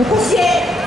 我不行。